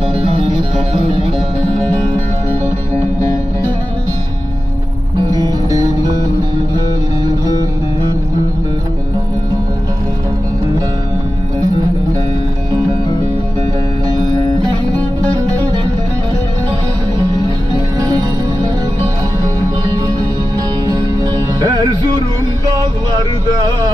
Thank you.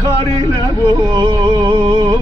Kar ile boran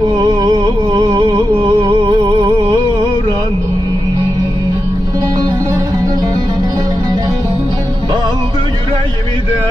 Aldı yüreğimi de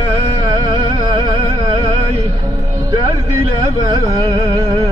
derd ile verem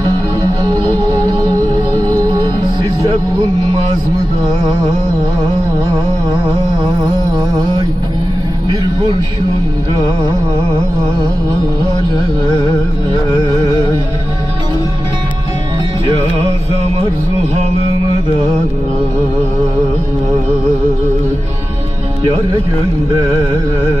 Yare gönder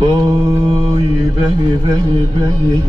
Oy beni beni beni.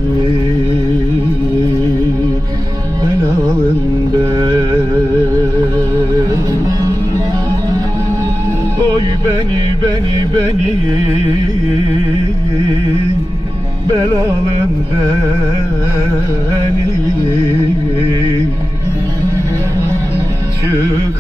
Ben alın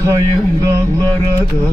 Çıkayım dağlara da.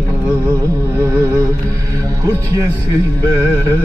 Kurt yesin beni.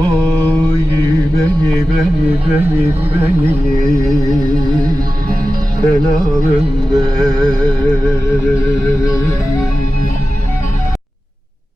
Oy beni beni beni beni. Belalım ben.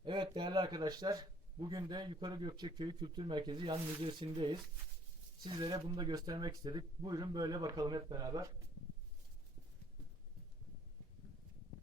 Evet değerli arkadaşlar, bugün de Yukarı Gökçekköy Kültür Merkezi Yan Müzesi'ndeyiz. Sizlere bunu da göstermek istedik. Buyurun böyle bakalım hep beraber.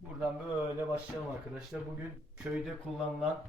Buradan böyle başlayalım arkadaşlar. Bugün köyde kullanılan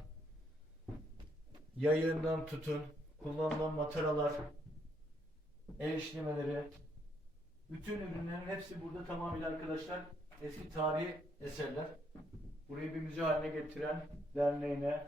yayından tutun, kullanılan mataralar, el işlemeleri, bütün ürünlerin hepsi burada tamamıyla arkadaşlar eski tarihi eserler. Burayı bir müze haline getiren derneğine,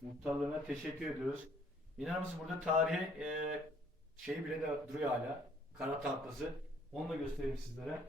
muhtarlığına teşekkür ediyoruz. İnanır mısın burada tarihi e, şey bile de duruyor hala. Kara tahtası. Onu da göstereyim sizlere.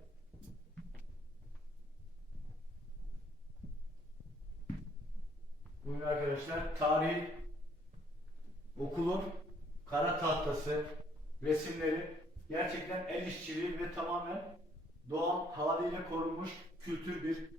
Bugün arkadaşlar tarihi okulun kara tahtası, resimleri gerçekten el işçiliği ve tamamen doğal haliyle korunmuş kültür bir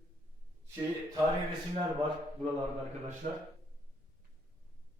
şey tarihi resimler var buralarda arkadaşlar.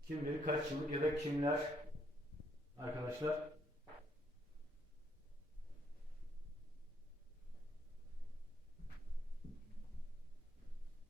Kim bilir kaç yıllık ya da kimler arkadaşlar.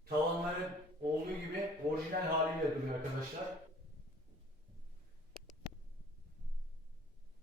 Tavanları olduğu gibi orijinal haliyle duruyor arkadaşlar.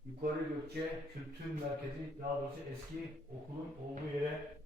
Yukarı Gökçe Kültür Merkezi daha doğrusu eski okulun olduğu yere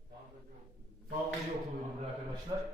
Fallıca okuluydu arkadaşlar.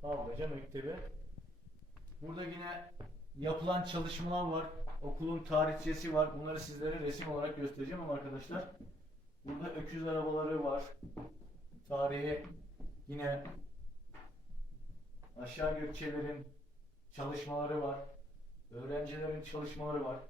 Fallıca Mektebi. Burada yine yapılan çalışmalar var. Okulun tarihçesi var. Bunları sizlere resim olarak göstereceğim ama arkadaşlar burada öküz arabaları var. Tarihi yine aşağı Gökçelerin çalışmaları var. Öğrencilerin çalışmaları var.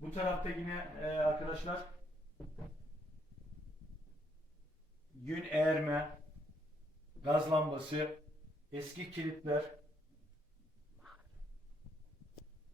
Bu tarafta yine e, arkadaşlar yün eğerme, gaz lambası, eski kilitler.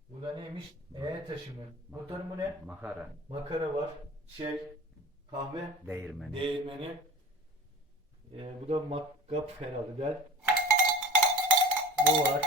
Bu da neymiş? E taşı mı? Muhtarım bu ne? Makara, Makara var. Şey, kahve değirmeni. değirmeni. Ee, bu da makkap herhalde del. Bu var.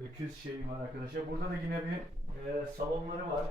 Öküz şeyi var arkadaşlar. Burada da yine bir e, salonları var.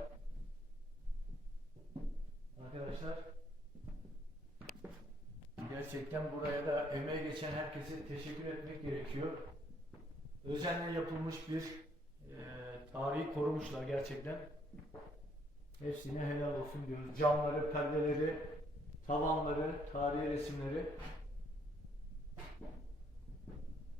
Arkadaşlar gerçekten buraya da emeği geçen herkese teşekkür etmek gerekiyor. Özenle yapılmış bir tarihi korumuşlar gerçekten. Hepsine helal olsun diyoruz. Camları, perdeleri, tavanları, tarihi resimleri.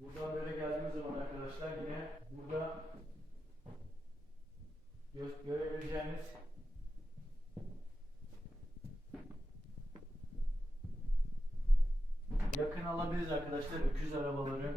Buradan böyle geldiğimiz zaman arkadaşlar yine burada gö- görebileceğiniz yakın alabiliriz arkadaşlar öküz arabaları.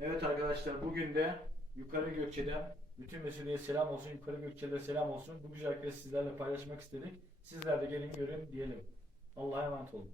Evet arkadaşlar bugün de Yukarı Gökçe'den Bütün Mesudiye selam olsun. Yukarı Gökçe'de selam olsun. Bu güzel arkadaşı sizlerle paylaşmak istedik. Sizler de gelin görün diyelim. Allah'a emanet olun.